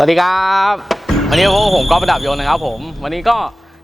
สวัสดีครับวันนี้พวกผมก็ประดับยนต์นะครับผมวันนี้ก็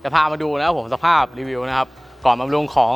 จะพามาดูนะครับผมสภาพรีวิวนะครับก่อนบำรุงของ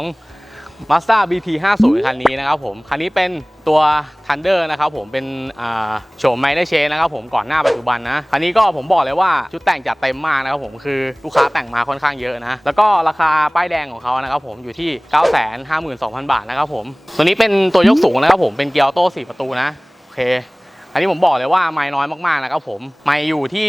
Mazda BT 50คันนี้นะครับผมคันนี้เป็นตัว Thunder นะครับผมเป็นโฉมไมเนอร์เชนนะครับผมก่อนหน้าปัจจุบันนะคันนี้ก็ผมบอกเลยว่าชุดแต่งจัดเต็มมากนะครับผมคือลูกค้าแต่งมาค่อนข้างเยอะนะแล้วก็ราคาป้ายแดงของเขานะครับผมอยู่ที่ 952,000 บาทนะครับผมตัวนี้เป็นตัวยกสูงนะครับผมเป็นเกียร์ออโต้4ประตูนะโอเค นนี้ผมบอกเลยว่าไม่น้อยมากๆนะครับผมไม่อยู่ที่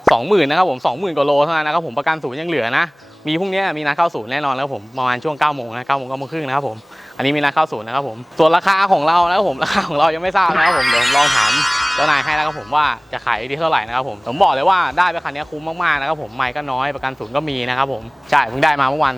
20,000นะครับผม20,000กว่าโลเท่านั้นนะครับผมประกันศูนย์ยังเหลือนะมีพรุ่งนี้มีนัดเข้าศูนย์แน่นอนแล้วผมประมาณช่วง9โมงนะ9โมง9โมงครึ่งนะครับผมอันนี้มีนัดเข้าศูนย์นะครับผมส่วนราคาของเรานะครับผมราคาของเรายังไม่ทราบนะครับผมเดี๋ยวผมลองถามเจ้านายให้นะครับผมว่าจะขายที่เท่าไหร่นะครับผมผมบอกเลยว่าได้ไปคันนี้คุ้มมากๆนะครับผมไม่ก็น้อยประกันศูนย์ก็มีนะครับผมใช่เพิ่งได้มาเมื่อวัน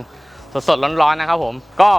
สดๆร้อนๆนะครับผมก็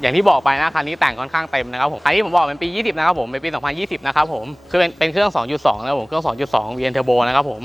อย่างที่บอกไปนะคันนี้แต่งค่อนข้างเต็มนะครับผมคันนี้ผมบอกเป็นปี 20 นะครับผมเป็นปี 2020 นะครับผมคือเป็นเป็นเครื่อง 2.2 นะครับผมเครื่อง 2.2 VN Turbo นะครับผม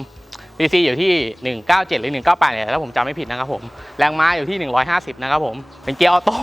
DC อยู่ที่ 197 หรือ 198 เนี่ยถ้าผมจำไม่ผิดนะครับผมแรงม้าอยู่ที่ 150 นะครับผมเป็นเกียร์ออโต้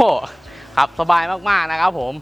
ครับสบายมากๆนะครับผม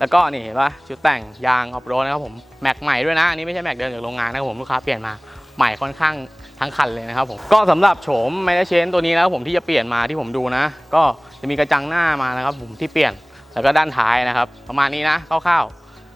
แล้วก็นี่เห็นปะชุดแต่งยางออฟโรดนะครับผมแม็กใหม่ด้วยนะอันนี้ไม่ใช่แม็กเดิมจากโรงงานนะครับผมลูกค้าเปลี่ยนมาใหม่ค่อนข้าง ทั้งคันเลยนะครับผมก็สำหรับโฉมไมเนเชนตัวนี้นะครับผมที่จะเปลี่ยนมาที่ผมดูนะ ก็จะมีกระจังหน้ามานะครับผมที่เปลี่ยนแล้วก็ด้านท้ายนะครับ ประมาณนี้นะคร่าว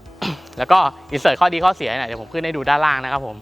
ๆแล้วก็อินเสิร์ตข้อดีข้อเสียหน่อยเดี๋ยวผมขึ้นให้ดูด้านล่างนะครับผม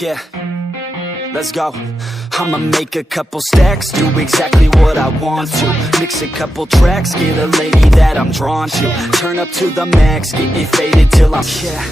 Yeah, let's go. I'ma make a couple stacks, do exactly what I want to. Mix a couple tracks, get a lady that I'm drawn to. Turn up to the max, get it faded till I'm yeah.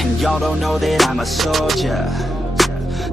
And y'all don't know that I'm a soldier.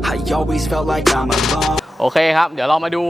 I always felt like I'm alone. โอเคครับ เดี๋ยวเรามาดู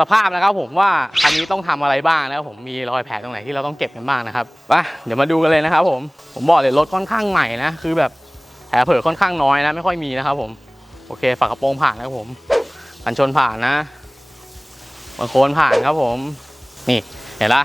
สภาพนะครับผมว่าคันนี้ต้องทำอะไรบ้างนะครับผมมีรอยแผลตรงไหนที่เราต้องเก็บกันบ้างนะครับไปเดี๋ยวมาดูกันเลยนะครับผมผมบอกเลยรถค่อนข้างใหม่นะคือแบบแผลเผลอค่อนข้างน้อยนะไม่ค่อยมีนะครับผมโอเคฝากระโปรงผ่านนะครับผมกันชนผ่านนะบางโคนผ่านครับผม นี่เห็นละ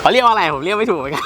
เขาเรียกว่าอะไรผมเรียกไม่ถูกเหมือนกัน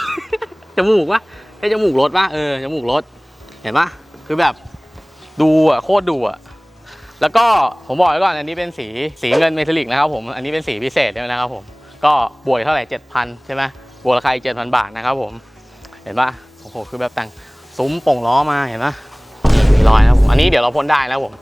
จมูกปะใช่จมูกรถปะเออจมูกรถเห็นปะคือแบบ ดูอะโคตรดูอะแล้วก็ผมบอกไว้ก่อนอันนี้เป็นสีสีเงินเมทัลลิกนะครับผมอันนี้เป็นสีพิเศษด้วยนะครับผมก็บวกเท่าไหร่เจ็ดพันใช่ไหมบวกราคาอีกเจ็ดพันบาทนะครับผมเห็นปะโอ้โหคือแบบแต่งซุ้มโป่งล้อมาเห็นปะมีรอยนะผมอันนี้เดี๋ยวเราพ่นได้แล้วผม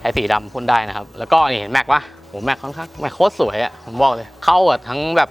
ใช้สีดำพ่นได้นะครับ แล้วก็นี่เห็นแม็กปะโอ้แม็กค่อนข้างแม็กโคตรสวยอะผมบอกเลย เข้ากับทั้งแบบ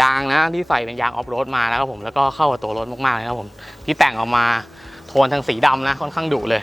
ยางนะที่ใส่เป็นยางออฟโรดมานะครับผมแล้วก็เข้ากับตัวรถมากๆเลยครับผมที่แต่งออกมาโทนทางสีดำนะค่อนข้างดุเลย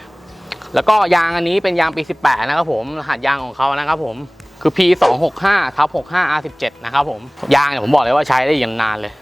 แล้วก็ยางอันนี้เป็นยางปี 18 นะครับผมรหัสยางของเขานะครับผมคือ P 2 6 5ทับ65 R 17 นะครับผมยางเนี่ยผมบอกเลยว่าใช้ได้อย่างนานเลย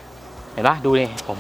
เห็นปะดูดิผม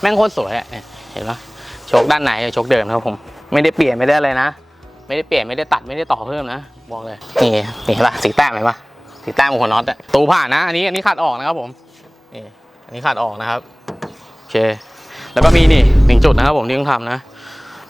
แม่งโคตรสวยอะเห็นปะโชคด้านไหนโชคเดิมนะครับผม ไม่ได้เปลี่ยนไม่ได้อะไรนะ ไม่ได้เปลี่ยนไม่ได้ตัดไม่ได้ต่อเพิ่มนะบอกเลยนี่นี่เห็นปะสีแต้มเห็นปะสีแต้มของหัวน็อตอะตูผ่านนะอันนี้อันนี้ขัดออกนะครับผมนี่อันนี้ขัดออกนะครับโอเค แล้วก็มีนี่หนึ่งจุดนะครับผมที่ต้องทำนะ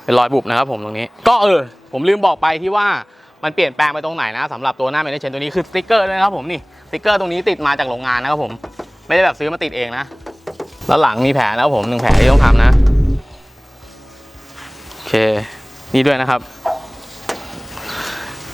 เป็นรอยบุบนะครับผมตรงนี้ ก็เออ ผมลืมบอกไปที่ว่ามันเปลี่ยนแปลงไปตรงไหนนะสำหรับตัวหน้าเมนเชนตัวนี้คือสติ๊กเกอร์นะครับผมนี่สติ๊กเกอร์ตรงนี้ติดมาจากโรงงานนะครับผมไม่ได้แบบซื้อมาติดเองนะแล้วหลังมีแผลนะครับผมหนึ่งแผลที่ต้องทำนะโอเค นี่ด้วยนะครับ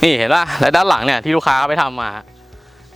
นี่เห็นป่ะและด้านหลังเนี่ยที่ลูกค้าไปทำมา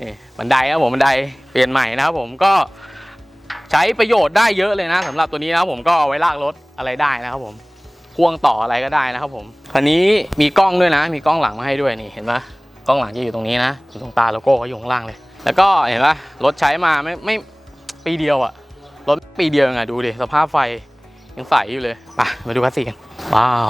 นี่บันไดนะครับผมบันไดเปลี่ยนใหม่นะครับผมก็ใช้ประโยชน์ได้เยอะเลยนะสำหรับตัวนี้นะครับผมก็เอาไว้ลากรถอะไรได้นะครับผม พ่วงต่ออะไรก็ได้นะครับผมคันนี้มีกล้องด้วยนะ มีกล้องหลังมาให้ด้วยนี่เห็นปะกล้องหลังจะอยู่ตรงนี้นะอยู่ตรงตาโลโก้เขาอยู่ข้างล่างเลย แล้วก็เห็นปะรถใช้มาไม่ไม่ปีเดียวอะรถปีเดียวเองดูดิสภาพไฟยังใสอยู่เลยไปมาดูคัสซีกันว้าว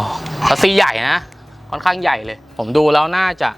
คัสซีใหญ่นะค่อนข้างใหญ่เลย ผมดูแล้วน่าจะ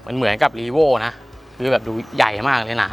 เหมือนเหมือนกับรีโวนะคือแบบดูใหญ่มากเลยนา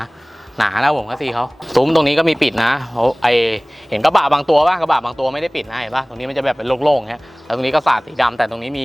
หนานะผมคัสซีเขาซุ้มตรงนี้ก็มีปิดนะเขาไอเห็นกระบะบางตัวป่ะกระบะบางตัวไม่ได้ปิดนะเห็นป่ะตรงนี้มันจะแบบเป็นโล่งๆเงี้ยแล้วตรงนี้ก็สาดสีดำแต่ตรงนี้มี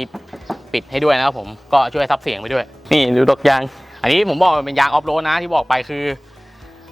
ปิดให้ด้วยนะครับผมก็ช่วยซับเสียงไปด้วย นี่ดูดอกยาง อันนี้ผมบอกมันเป็นยางออฟโรดนะที่บอกไปคือ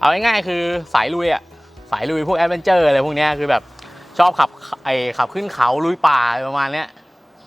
เอาง่ายๆคือสายลุยอะสายลุยพวกแอดเวนเจอร์อะไรพวกเนี้ยคือแบบชอบขับไอขับขึ้นเขาลุยป่าอะไรประมาณเนี้ย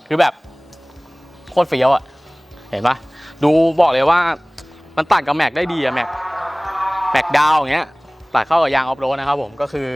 คือแบบโคตรเฟี้ยวอะเห็นปะดูบอกเลยว่ามันตัดกับแม็กได้ดีอะแม็ก แม็กดาวอย่างเงี้ยตัดเข้ากับยางออฟโรดนะครับผมก็คือ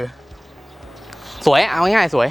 สวยเอาง่ายๆสวย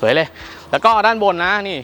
สวยเลย แล้วก็ด้านบนนะนี่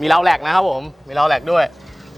มีเราแหลกนะครับผมมีเราแหลกด้วย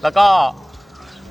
แล้วก็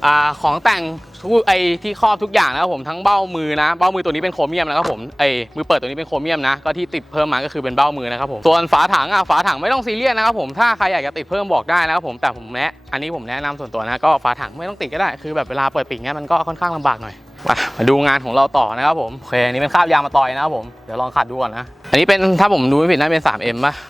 อของแต่งทุกไอที่ครอบทุกอย่างนะครับผมทั้งเบ้ามือนะ เบ้ามือตัวนี้เป็นโครเมียมนะครับผมไอมือเปิดตัวนี้เป็นโครเมียมนะก็ที่ติดเพิ่มมาก็คือเป็นเบ้ามือนะครับผมส่วนฝาถังอะฝาถังไม่ต้องซีเรียสนะครับผมถ้าใครอยากจะติดเพิ่มบอกได้นะครับผมแต่ผมแนะอันนี้ผมแนะนำส่วนตัวนะก็ฝาถังไม่ต้องติดก็ได้คือแบบเวลาเปิดปิดเงี้ยมันก็ค่อนข้างลำบากหน่อย มามาดูงานของเราต่อนะครับผมโอเคอันนี้เป็นคราบยางมาต่อยนะครับผมเดี๋ยวลองขัดดูก่อนนะอันนี้เป็นถ้าผมดูไม่ผิดน่าเป็น 3M ป่ะ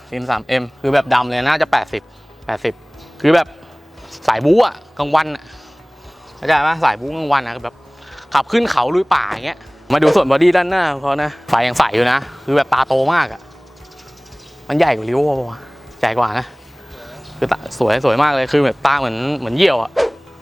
ฟิล์ม 3M คือแบบดำเลยน่าจะ 80 80 คือแบบสายบู๊อะกลางวันอะเข้าใจไหมสายบู๊กลางวันนะแบบขับขึ้นเขาลุยป่าอย่างเงี้ยมาดูส่วนบอดี้ด้านหน้าของเขานะไฟยังใสอยู่นะ คือแบบตาโตมากอะมันใหญ่กว่าริ้วปะวะใหญ่กว่านะคือสวยสวยมากเลยคือแบบตาเหมือนเหมือนเหยี่ยวอะ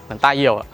เหมือนตาเหยี่ยวอะ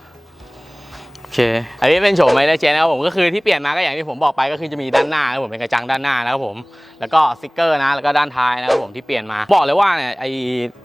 เค อันนี้เป็นโฉมไมเลเจนนะครับผมก็คือที่เปลี่ยนมาก็อย่างที่ผมบอกไปก็คือจะมีด้านหน้านะครับผมเป็นกระจังด้านหน้านะครับผม แล้วก็สติกเกอร์นะแล้วก็ด้านท้ายนะครับผมที่เปลี่ยนมาบอกเลยว่าเนี่ยไอ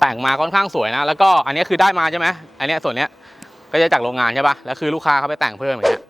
แต่งมาค่อนข้างสวยนะ แล้วก็อันนี้คือได้มาใช่ไหมอันนี้ส่วนเนี้ยก็จะจากโรงงานใช่ปะแล้วคือลูกค้าเขาไปแต่งเพิ่มอย่างเงี้ย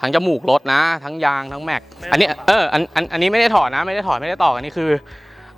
ทั้งจมูกรถนะ ทั้งยางทั้งแม็ก อันนี้เอออันอันอันนี้ไม่ได้ถอดนะ ไม่ได้ถอดไม่ได้ต่ออันนี้คือ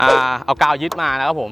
อ่าเอากาวยึดมานะครับผม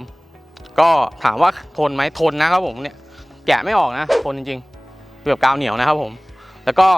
ก็ถามว่าทนไหมทนนะครับผมเนี่ยแกะไม่ออกนะทนจริงๆคือแบบกาวเหนียวนะครับผม แล้วก็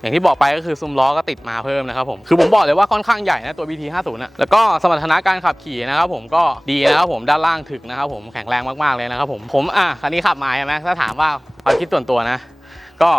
อย่างที่บอกไปก็คือซุ้มล้อก็ติดมาเพิ่มนะครับผมคือผมบอกเลยว่าค่อนข้างใหญ่นะตัว BT 50นะแล้วก็สมรรถนะการขับขี่นะครับผมก็ดีนะครับผมด้านล่างถึกนะครับผมแข็งแรงมากๆเลยนะครับผมผมอะคันนี้ขับมาใช่ไหมถ้าถามว่าความคิดส่วนตัวนะ ก็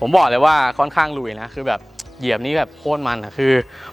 ผมบอกเลยว่าค่อนข้างลุยนะคือแบบเหยียบนี่แบบโคตรมันอะคือ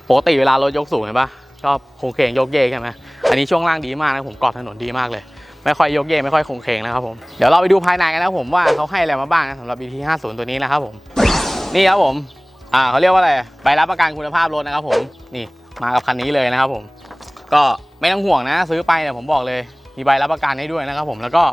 ปกติเวลารถยกสูงเห็นปะชอบโคงเคงยกเยกใช่ไหมอันนี้ช่วงล่างดีมากนะผมเกาะถนนดีมากเลย ไม่ค่อยยกเยกไม่ค่อยโคงเคงนะครับผมเดี๋ยวเราไปดูภายในกันนะผมว่าเขาให้อะไรมาบ้างนะสำหรับ BT 50ตัวนี้นะครับผม นี่ครับผม อ่าเขาเรียกว่าอะไรใบรับประกันคุณภาพรถนะครับ ผมนี่มากับคันนี้เลยนะครับ ผม ก็ไม่ต้องห่วงนะ ซื้อไปเนี่ยผมบอกเลยมีใบรับประกันให้ด้วยนะครับ ผมแล้วก็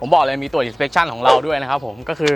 ผมบอกเลยมีตรวจ inspection ของเราด้วยนะครับ ผมก็คือ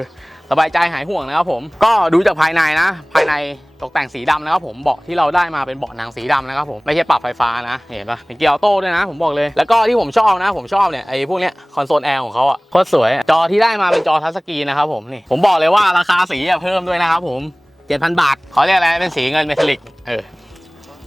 สบายใจหายห่วงนะครับผม ก็ดูจากภายในนะ ภายในตกแต่งสีดำนะครับผมเบาะที่เราได้มาเป็นเบาะหนังสีดำนะครับผมไม่ใช่ปรับไฟฟ้านะเห็นปะเป็นเกียร์ออโต้ด้วยนะผมบอกเลย แล้วก็ที่ผมชอบนะ ผมชอบเนี่ยไอ้พวกเนี้ยคอนโซลแอร์ของเขาอะโคตรสวยจอที่ได้มาเป็นจอทัชสกรีนนะครับผมนี่ผมบอกเลยว่าราคาสีเพิ่มด้วยนะครับผม7,000 บาทเขาเรียกอะไรเป็นสีเงินเมทัลลิกเออ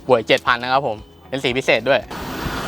บวก7,000นะครับผมเป็นสีพิเศษด้วย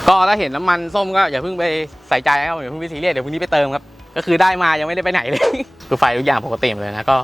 ก็ถ้าเห็นน้ำมันส้มก็อย่าเพิ่งไปใส่ใจนะครับผมอย่าเพิ่งไปซีเรียสเดี๋ยวพรุ่งนี้ไปเติมครับ ก็คือได้มายังไม่ได้ไปไหนเลย คือไฟทุกอย่างปกติเลยนะก็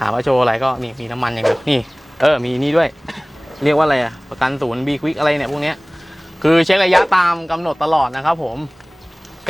ถามว่าโชว์อะไรก็นี่มีน้ำมันอย่างเดียวนี่ เออมีนี่ด้วย เรียกว่าอะไรอะประกันศูนย์บีควิกอะไรเนี่ยพวกเนี้ยคือเช็คระยะตามกำหนดตลอดนะครับ ผม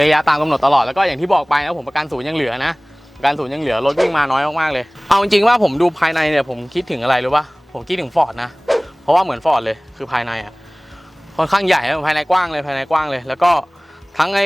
ระยะตามกำหนดตลอดแล้วก็อย่างที่บอกไปนะผมประกันศูนย์ยังเหลือนะประกันศูนย์ยังเหลือรถวิ่งมาน้อยมากๆเลย เอาจริงว่าผมดูภายในเนี่ยผมคิดถึงอะไรรู้ป่ะผมคิดถึงฟอร์ดนะเพราะว่าเหมือนฟอร์ดเลยคือภายในอะค่อนข้างใหญ่ภายในกว้างเลยภายในกว้างเลย แล้วก็ทั้งไอ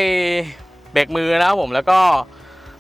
เบรกมือนะครับผมแล้วก็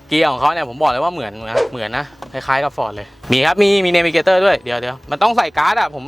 เกียร์ของเขาเนี่ยผมบอกเลยว่าเหมือนนะเหมือนนะคล้ายๆกับฟอร์ดเลย มีครับมีมีเนวิเกเตอร์ด้วยเดี๋ยวเดี๋ยวมันต้องใส่การ์ดอะผม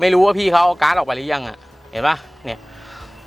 ไม่รู้ว่าพี่เขาเอาการ์ดออกไปหรือยังอะเห็นปะเนี่ย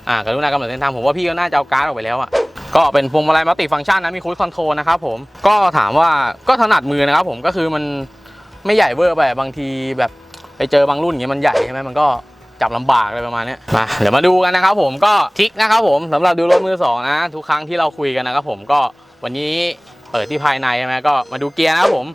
อ่ากรุณากำหนดเส้นทางผมว่าพี่ก็น่าจะเอาการ์ดออกไปแล้วอะก็เป็นพวงมาลัยมัลติฟังก์ชันนะมีคูดคอนโทรลนะครับผมก็ถามว่าก็ถนัดมือนะครับผมก็คือมันไม่ใหญ่เวอร์ไปบางทีแบบไปเจอบางรุ่นอย่างเงี้ยมันใหญ่ใช่ไหมมันก็ จับลำบากอะไรประมาณนี้มาเดี๋ยวมาดูกันนะครับผมก็ทิกนะครับผมสำหรับดูรถมือสองนะ ทุกครั้งที่เราคุยกันนะครับผมก็วันนี้เปิดที่ภายในใช่ไหมก็มาดูเกียร์นะครับผม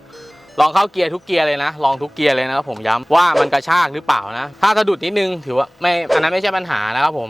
ลองเข้าเกียร์ทุกเกียร์เลยนะ ลองทุกเกียร์เลยนะครับผมย้ำว่ามันกระชากหรือเปล่านะ ถ้าสะดุดนิดนึงถือว่าไม่อันนั้นไม่ใช่ปัญหานะครับผม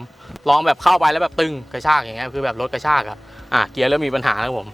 ลองแบบเข้าไปแล้วแบบตึงกระชากอย่างเงี้ยคือแบบรถกระชากอะอะเกียร์เริ่มมีปัญหาแล้วผม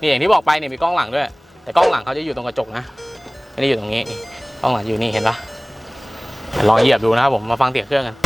นี่อย่างที่บอกไปเนี่ยมีกล้องหลังด้วย แต่กล้องหลังเขาจะอยู่ตรงกระจกนะไม่ได้อยู่ตรงนี้นี่กล้องหลังอยู่นี่เห็นปะ ลองเหยียบดูนะครับผมมาฟังเสียงเครื่องกัน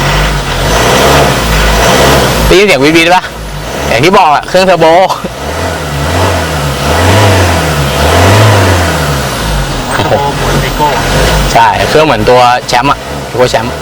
ได้ยินเสียงวีดวีดปะอย่างที่บอกอะเครื่องเทอร์โบโอ้เหมือนไอโก้ใช่เครื่องเหมือนตัวแชมป์อะตัวแชมป์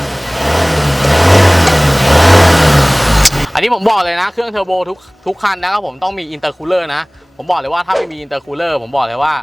อันนี้ผมบอกเลยนะ เครื่องเทอร์โบทุกทุกคันนะครับผมต้องมีอินเตอร์คูลเลอร์นะ ผมบอกเลยว่าถ้าไม่มีอินเตอร์คูลเลอร์ผมบอกเลยว่า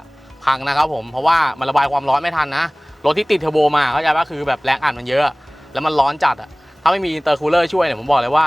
พังนะครับผมเพราะว่ามันระบายความร้อนไม่ทันนะ รถที่ติดเทอร์โบมาเข้าใจว่าคือแบบแรงอัดมันเยอะ แล้วมันร้อนจัดอะถ้าไม่มีอินเตอร์คูลเลอร์ช่วยเนี่ยผมบอกเลยว่า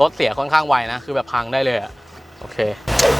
รถเสียค่อนข้างไวนะ คือแบบพังได้เลยอะโอเค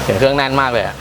เสียงเครื่องแน่นมากเลยอะ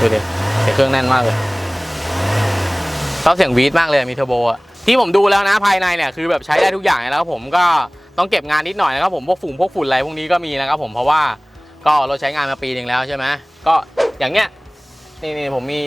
ดูดิเสียงเครื่องแน่นมากเลยชอบเสียงวีดมากเลยมีเทอร์โบอะที่ผมดูแล้วนะภายในเนี่ยคือแบบใช้ได้ทุกอย่างเลยนะครับผมก็ต้องเก็บงานนิดหน่อยนะครับผมพวกฝุ่นพวกฝุ่นอะไรพวกนี้ก็มีนะครับผมเพราะว่าก็เราใช้งานมาปีหนึ่งแล้วใช่ไหมก็อย่างเงี้ยนี่นี่ผมมี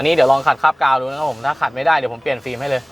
อันนี้เดี๋ยวลองขัดคาบกาวดูนะครับผม ถ้าขัดไม่ได้เดี๋ยวผมเปลี่ยนฟิล์มให้เลย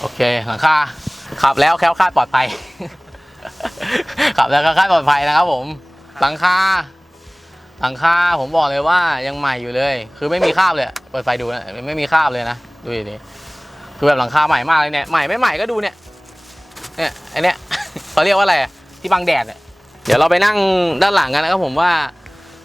โอเคหลังคาขับแล้วแคล้วคลาดปลอดภัย ขับแล้วแคล้วคลาดปลอดภัยนะครับผม หลังคา หลังคาผมบอกเลยว่ายังใหม่อยู่เลย คือไม่มีคราบเลย เปิดไฟดูนะไม่มีคราบเลยนะ ดูดิคือแบบหลังคาใหม่มากเลยเนี่ย ใหม่ไม่ใหม่ก็ดูเนี่ย เนี่ยไอเนี้ยเขาเรียกว่าอะไร ที่บังแดดเนี่ย เดี๋ยวเราไปนั่งด้านหลังกันนะครับผมว่า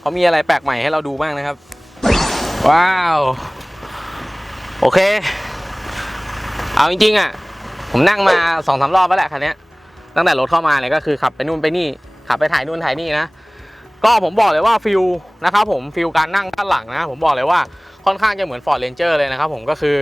เขามีอะไรแปลกใหม่ให้เราดูบ้างนะครับ ว้าว โอเค เอาจริงๆอะ ผมนั่งมาสองสามรอบแล้วแหละคันนี้ตั้งแต่รถเข้ามาเนี่ยก็คือขับไปนู่นไปนี่ ขับไปถ่ายนู่นถ่ายนี่นะ ก็ผมบอกเลยว่าฟิลนะครับผมฟิลการนั่งด้านหลังนะ ผมบอกเลยว่าค่อนข้างจะเหมือน Ford Ranger เลยนะครับผมก็คือ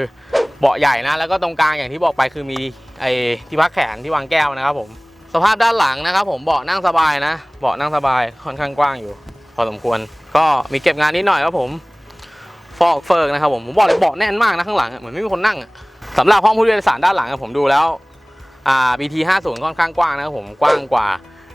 เบาะใหญ่นะ แล้วก็ตรงกลางอย่างที่บอกไปคือมีไอ้ที่พักแขนที่วางแก้วนะครับผมสภาพด้านหลังนะครับผมเบาะนั่งสบายนะ เบาะนั่งสบายค่อนข้างกว้างอยู่ พอสมควร ก็มีเก็บงานนิดหน่อยครับผม ฟอกเฟิร์กนะครับผมผมบอกเลยเบาะแน่นมากนะข้างหลังเหมือนไม่มีคนนั่งสำหรับห้องผู้โดยสารด้านหลังอะผมดูแล้วอ่า BT 50ค่อนข้างกว้างนะครับผมกว้างกว่า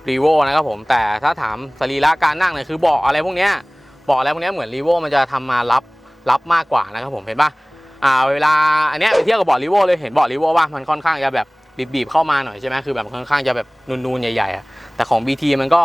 รีโวนะครับผมแต่ถ้าถามสรีระการนั่งเนี่ยคือเบาะอะไรพวกเนี้ยเบาะอะไรพวกเนี้ยเหมือนรีโวมันจะทำมารับรับมากกว่านะครับผมเห็นปะอ่าเวลาอันเนี้ยไปเที่ยบกับเบาะรีโวเลยเห็นเบาะรีโวว่ามันค่อนข้างจะแบบบีบๆเข้ามาหน่อยใช่ไหมคือแบบค่อนข้างจะแบบนูนๆใหญ่ๆแต่ของ BT มันก็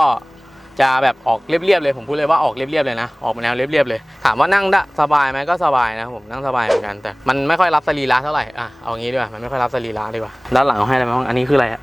จะแบบออกเรียบๆเลย ผมพูดเลยว่าออกเรียบๆเลยนะ ออกมาแนวเรียบๆเลย ถามว่านั่งได้สบายไหมก็สบายนะครับผมนั่งสบายเหมือนกันแต่มันไม่ค่อยรับสรีระเท่าไหร่อะเอางี้ดีกว่ามันไม่ค่อยรับสรีระดีกว่าด้านหลังเขาให้อะไรมาบ้างอันนี้คืออะไรอะ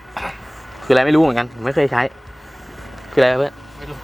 คืออะไรไม่รู้เหมือนกันผมไม่เคยใช้ คืออะไรเพื่อนไม่รู้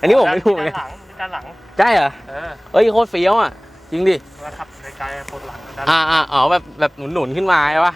อันนี้ผมไม่รู้เหมือนกันด้านหลังด้านหลังใช่เหรอเออเอ้ยโคตรเฟี้ยวอะจริงดิมาขับไกลๆปวดหลังด้านอ่าอ่าอ๋อแบบแบบหนุนหนุนๆขึ้นมาใช่ปะ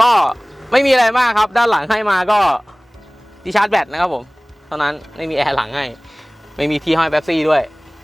ก็ไม่มีอะไรมากครับ ด้านหลังให้มาก็ที่ชาร์จแบตนะครับผม เท่านั้นไม่มีแอร์หลังให้ ไม่มีที่ห้อยแป๊บซี่ด้วย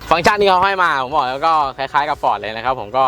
ฟังก์ชันที่เขาให้มาผมบอกแล้วก็คล้ายๆกับฟอร์ดเลยนะครับ ผมก็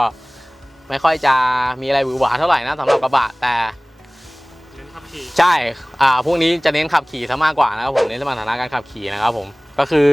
ไม่ค่อยจะมีอะไรหวือหวาเท่าไหร่นะสำหรับกระบะแต่เน้นขับขี่ใช่อ่าพวกนี้จะเน้นขับขี่ซะมากกว่านะครับผมเน้นสมรรถนะการขับขี่นะครับ ผมก็คือ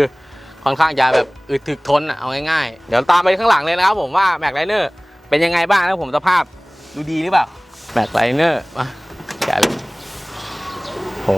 ค่อนข้างจะแบบอึดถึกทนอะเอาง่ายๆ เดี๋ยวตามไปข้างหลังเลยนะครับผมว่าแม็กไลเนอร์เป็นยังไงบ้างนะครับผมสภาพดูดีหรือเปล่าแม็กไลเนอร์มาแกะเลยโห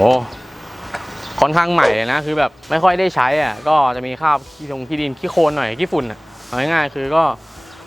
ค่อนข้างใหม่เลยนะ คือแบบไม่ค่อยได้ใช้อะก็จะมีคราบขี้ทงขี้ดินขี้โคลนหน่อยขี้ฝุ่นอะเอาง่ายๆคือก็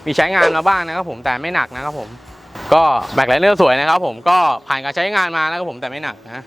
มีใช้งานมาบ้างนะครับผมแต่ไม่หนักนะครับผม ก็แบ็คไลเนอร์สวยนะครับผมก็ผ่านการใช้งานมานะครับผมแต่ไม่หนักนะ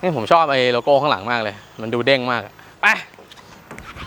นี่ผมชอบไอ้โลโก้ข้างหลังมากเลย มันดูเด้งมากไป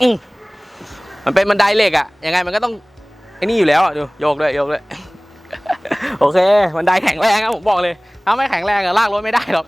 อืมมันเป็นบันไดเหล็กอะยังไงมันก็ต้องไอ้นี่อยู่แล้วอะดูโยกด้วยโยกด้วยโอเคบันไดแข็งแรงครับผมบอกเลย ถ้าไม่แข็งแรงอะลากรถไม่ได้หรอก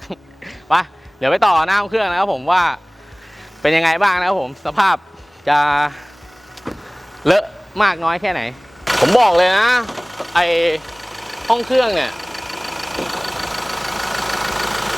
ไป ดี๋ยวไปต่อหน้าเครื่องนะครับผมว่าเป็นยังไงบ้างนะครับผมสภาพจะเลอะมากน้อยแค่ไหน ผมบอกเลยนะไอห้องเครื่องเนี่ย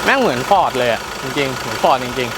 แม่งเหมือนฟอร์ดเลยอะจริงๆเหมือนฟอร์ดจริง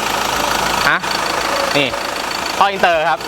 ๆฮะนี่ท่ออินเตอร์ครับ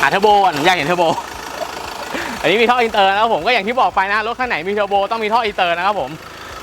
หาเทอร์โบอนอยากเห็นเทอร์โบอันนี้มีท่ออินเตอร์นะครับผมก็อย่างที่บอกไปนะรถคันไหนมีเทอร์โบต้องมีท่ออินเตอร์นะครับผม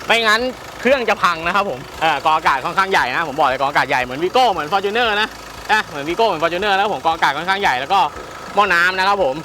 ไม่งั้น เครื่องจะพังนะครับผมเออกองอากาศค่อนข้างใหญ่นะผมบอกเลยกองอากาศใหญ่เหมือนวีโก้เหมือนฟอร์จูเนอร์นะนะเหมือนวีโก้เหมือนฟอร์จูเนอร์นะครับผมกองอากาศค่อนข้างใหญ่แล้วก็หม้อน้ำนะครับผม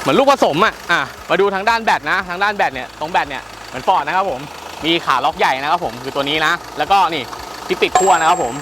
เหมือนลูกผสมอะอะมาดูทางด้านแบตนะทางด้านแบตเนี่ยตรงแบตเนี่ยเหมือนฟอร์ดนะครับผมมีขาล็อกใหญ่นะครับผมคือตัวนี้นะ แล้วก็นี่ที่ปิดขั้วนะครับผม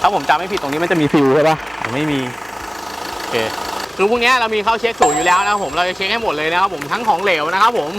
ถ้าผมจำไม่ผิดตรงนี้มันจะมีฟิวใช่ปะไม่มีโอเคคือพวกนี้เรามีเข้าเช็คศูนย์อยู่แล้วนะครับผมเราจะเช็คให้หมดเลยนะครับผมทั้งของเหลวนะครับผม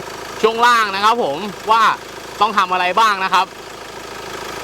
ช่วงล่างนะครับผมว่า ต้องทำอะไรบ้างนะครับ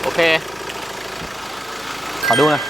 โอเค ขอดูหนะ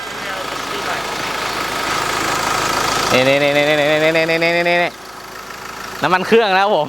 นี่นี่นี่นี่นี่นี่นี่นี่นี่นี่นี่น้ำมันเครื่องนะครับผม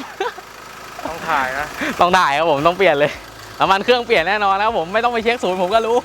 ต้องถ่ายนะต้องได้ครับผมต้องเปลี่ยนเลยน้ำมันเครื่องเปลี่ยนแน่นอนนะครับผมไม่ต้องไปเช็คศูนย์ผมก็รู้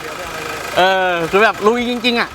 เดี๋ยวไม่เอาอะไรเลยเออคือแบบลุยจริง ๆ อะ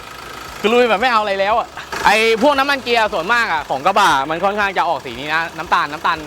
คือลุยแบบไม่เอาอะไรแล้วอะไอพวกน้ำมันเกียร์ส่วนมากอะของกระบะมันค่อนข้างจะออกสีนี้นะน้ำตาลน้ำตาล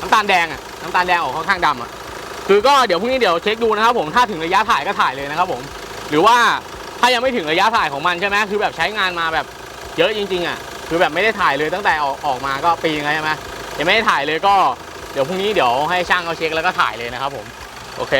น้ำตาลแดงอะน้ำตาลแดงออกค่อนข้างดำอะ คือก็เดี๋ยวพรุ่งนี้เดี๋ยวเช็คดูนะครับผมถ้าถึงระยะถ่ายก็ถ่ายเลยนะครับผมหรือว่าถ้ายังไม่ถึงระยะถ่ายของมันใช่ไหมคือแบบใช้งานมาแบบเยอะจริง ๆอะคือแบบไม่ได้ถ่ายเลยตั้งแต่ออกออกมาก็ปีนึงแล้วใช่ไหมยังไม่ได้ถ่ายเลยก็เดี๋ยวพรุ่งนี้เดี๋ยวให้ช่างเขาเช็คแล้วก็ถ่ายเลยนะครับผมโอเค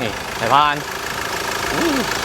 นี่สายพาน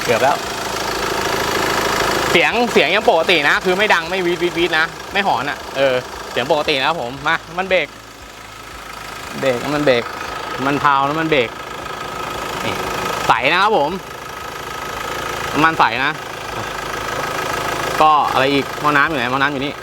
เกือบแล้ว เสียงเสียงยังปกตินะ คือไม่ดังไม่วีดวีดวีดนะ ไม่หอนอะเออเสียงปกตินะครับผมมามันเบรกเบรกมันเบรก มันพาวน้ำมันเบรกใสนะครับผมน้ำมันใสนะ ก็อะไรอีกมอน้ำอยู่ไหนมอน้ำอยู่นี่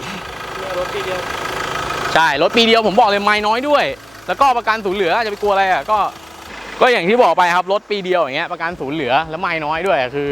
รถทีเดียวใช่รถปีเดียวผมบอกเลยไม่น้อยด้วย แล้วก็ประกันศูนย์เหลือจะไปกลัวอะไรอะก็ ก็อย่างที่บอกไปครับรถปีเดียวอย่างเงี้ยประกันศูนย์เหลือแล้วไม่น้อยด้วยคือ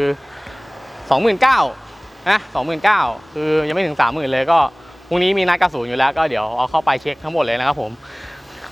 29,000นะ29,000คือยังไม่ถึง30,000เลยก็พรุ่งนี้มีนัดกระสูนอยู่แล้วก็เดี๋ยวเอาเข้าไปเช็คทั้งหมดเลยนะครับผม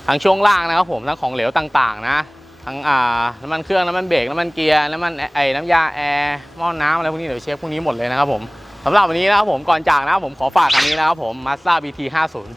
ทั้งช่วงล่างนะครับผมทั้งของเหลวต่างๆ นะทั้งอ่าน้ำมันเครื่องน้ำมันเบรกน้ำมันเกียร์น้ำมันไอ้น้ำยาแอร์หม้อน้ำอะไรพวกนี้เดี๋ยวเช็คพวกนี้หมดเลยนะครับผมสำหรับวันนี้นะครับผมก่อนจากนะครับผมขอฝากคันนี้นะครับผม Mazda BT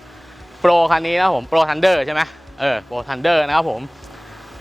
50 Pro คันนี้นะครับผม Pro Thunder ใช่ไหมเออ Pro Thunder นะครับผม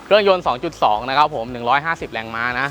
เครื่องยนต์ 2.2 นะครับผม 150 แรงม้านะ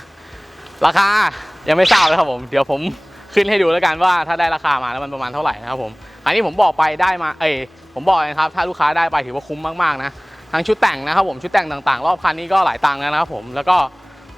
ราคายังไม่ทราบเลยครับผม เดี๋ยวผมขึ้นให้ดูแล้วกันว่าถ้าได้ราคามาแล้วมันประมาณเท่าไหร่นะครับผม อันนี้ผมบอกไปได้มา เอ้ ผมบอกเลยนะครับ ถ้าลูกค้าได้ไปถือว่าคุ้มมากๆนะทั้งชุดแต่งนะครับผมชุดแต่งต่างๆ รอบคันนี้ก็หลายตังค์แล้วนะครับผมแล้วก็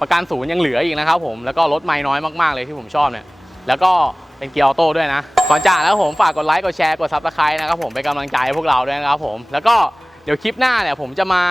ประกันศูนย์ยังเหลืออีกนะครับผมแล้วก็รถไม่น้อยมากๆเลยที่ผมชอบเนี่ยแล้วก็เป็นเกียร์ออโต้ด้วยนะก่อนจากแล้วผมฝากกดไลค์กดแชร์กดซับสไครต์นะครับผมเป็นกำลังใจให้พวกเราด้วยนะครับผมแล้วก็เดี๋ยวคลิปหน้าเนี่ยผมจะมา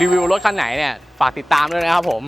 รีวิวรถคันไหนเนี่ยฝากติดตามด้วยนะครับผม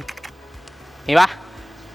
เห็นปะ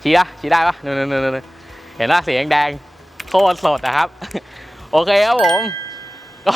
ชี้ปะชี้ได้ปะนู่นนู่นนู่นเห็นว่าเสียงแดงโคตรสดนะครับ โอเคครับผมก็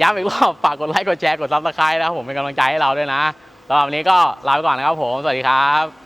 ย้ำอีกรอบฝากกดไลค์กดแชร์กดซับสไครต์นะครับผมเป็นกำลังใจให้เราด้วยนะสำหรับวันนี้ก็ลาไปก่อนนะครับผมสวัสดีครับ